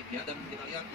baik ya dan kita lihat.